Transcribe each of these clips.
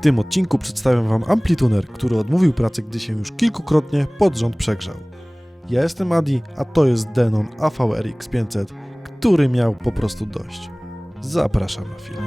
tym odcinku przedstawiam Wam Amplituner, który odmówił pracy, gdy się już kilkukrotnie pod rząd przegrzał. Ja jestem Adi, a to jest Denon AVRX 500, który miał po prostu dość. Zapraszam na film.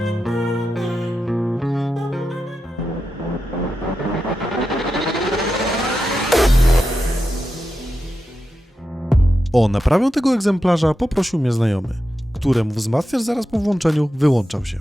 O naprawę tego egzemplarza poprosił mnie znajomy, któremu wzmacniacz zaraz po włączeniu wyłączał się.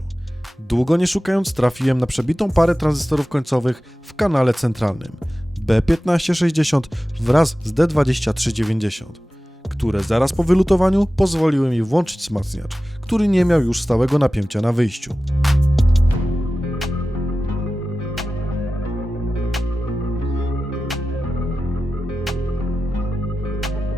Długo nie szukając trafiłem na przebitą parę tranzystorów końcowych w kanale centralnym B1560 wraz z D2390, które zaraz po wylutowaniu pozwoliły mi włączyć wzmacniacz, który nie miał już stałego napięcia na wyjściu.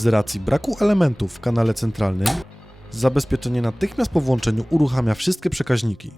Z racji braku elementów w kanale centralnym, zabezpieczenie natychmiast po włączeniu uruchamia wszystkie przekaźniki.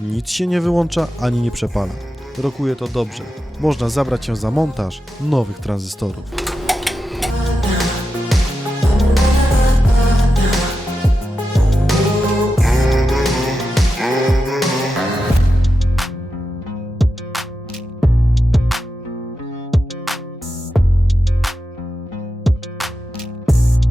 Nic się nie wyłącza ani nie przepala. Rokuje to dobrze. Można zabrać się za montaż nowych tranzystorów.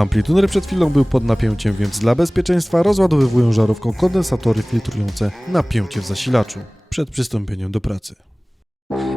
Amplituner przed chwilą był pod napięciem, więc dla bezpieczeństwa rozładowywuję żarówką kondensatory filtrujące napięcie w zasilaczu przed przystąpieniem do pracy.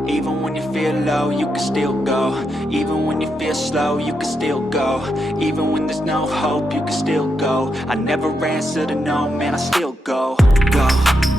Even when you feel low, you can still go. Even when you feel slow, you can still go. Even when there's no hope, you can still go. I never answer to no, man, I still go, go,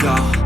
go,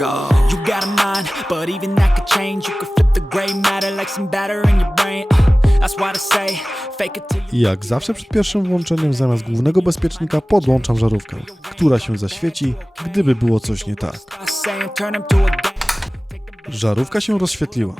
go. You got a mind, but even that could change. You could flip the gray matter like some batter in your brain. Uh, That's why they say, fake it till you. I jak zawsze przed pierwszym włączeniem zamiast głównego bezpiecznika podłączam żarówkę, która się zaświeci, gdyby było coś nie tak. I. Żarówka się rozświetliła.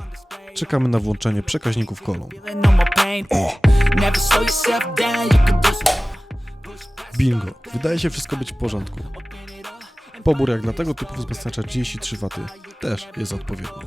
Czekamy na włączenie przekaźników kolą. No some. Bingo, wydaje się wszystko być w porządku. Pobór jak dla tego typu wzmacniacza 33 W też jest odpowiedni.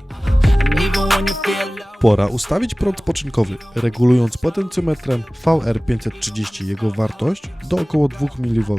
Pora ustawić prąd spoczynkowy, regulując potencjometrem VR530 jego wartość do około 2 mV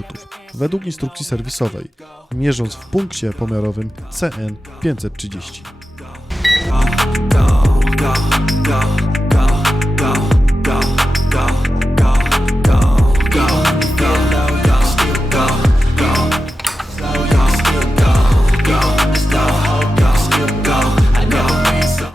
według instrukcji serwisowej, mierząc w punkcie pomiarowym CN530.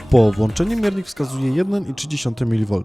Po włączeniu miernik wskazuje 1,3 mV,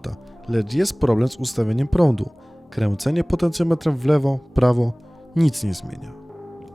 lecz jest problem z ustawieniem prądu. Kręcenie potencjometrem w lewo, prawo nic nie zmienia.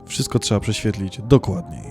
Wszystko trzeba prześwietlić dokładniej.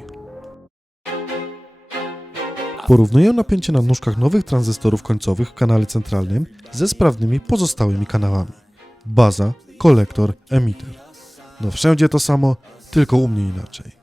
Porównuję napięcie na nóżkach nowych tranzystorów końcowych w kanale centralnym ze sprawnymi pozostałymi kanałami. Baza, kolektor, emiter. No wszędzie to samo, tylko u mnie inaczej.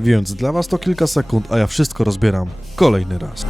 Więc dla was to kilka sekund, a ja wszystko rozbieram kolejny raz.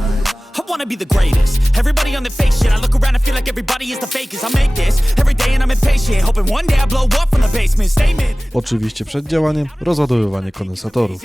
Wanna be the greatest. Everybody on the fake shit. I look around and feel like everybody is the fakest. I make this every day and I'm impatient. Hoping one day I blow up from the basement. Statement. Oczywiście przed działaniem rozładowywanie kondensatorów.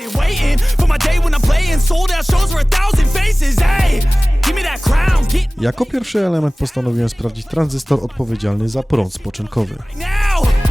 Jako pierwszy element postanowiłem sprawdzić tranzystor odpowiedzialny za prąd spoczynkowy, now.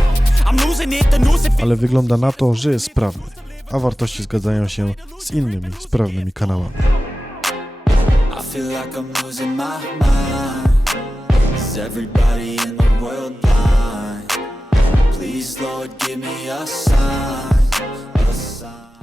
Ale wygląda na to, że jest sprawny, a wartości zgadzają się z innymi sprawnymi kanałami.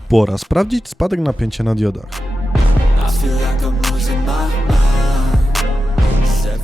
Pora sprawdzić spadek napięcia na diodach.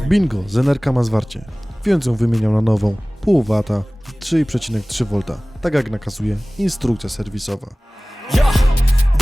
Bingo, zenerka ma zwarcie, więc ją wymieniam na nową, pół wata, 3,3 V, tak jak nakazuje instrukcja serwisowa.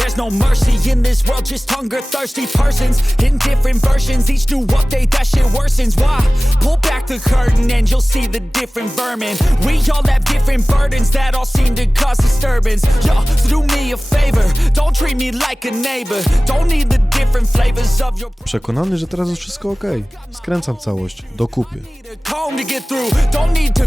There's no mercy in this world, just hunger thirsty persons in different versions. Each new update, that shit worsens. Why? Pull back the curtain and you'll see the different vermin. We all have different burdens that all seem to cause disturbance. So do me a favor, don't treat me like a neighbor. Don't need the different flavors of your Przekonany, że teraz już wszystko ok, skręcam całość do kupy. need a comb to get through. Don't need to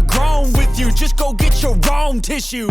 groan with you, just go get your own tissue.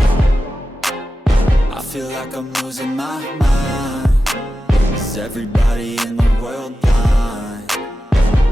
I feel like I'm losing my mind. Is everybody in the world blind?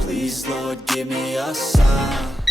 Please, Lord, give me a sign.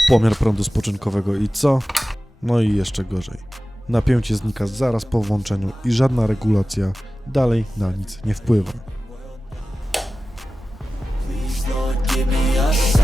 Pomiar prądu spoczynkowego i co? No i jeszcze gorzej. Napięcie znika zaraz po włączeniu i żadna regulacja dalej na nic nie wpływa. Please, Lord, give me a sign.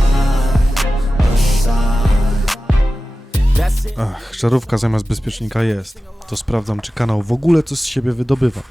Ach, żarówka zamiast bezpiecznika jest. To sprawdzam, czy kanał w ogóle coś z siebie wydobywa.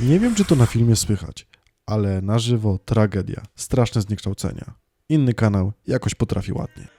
Nie wiem, czy to na filmie słychać, ale na żywo tragedia, straszne zniekształcenia. Inny kanał jakoś potrafi ładnie.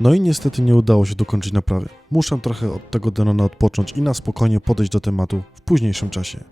No i niestety nie udało się dokończyć naprawy. Muszę trochę od tego Denona odpocząć i na spokojnie podejść do tematu w późniejszym czasie.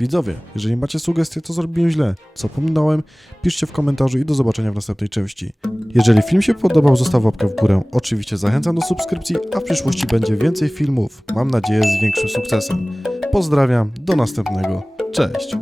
Widzowie, jeżeli macie sugestie, co zrobiłem źle, co pominąłem, piszcie w komentarzu i do zobaczenia w następnej części. Jeżeli film się podobał, zostaw łapkę w górę. Oczywiście zachęcam do subskrypcji, a w przyszłości będzie więcej filmów. Mam nadzieję z większym sukcesem. Pozdrawiam, do następnego. Cześć!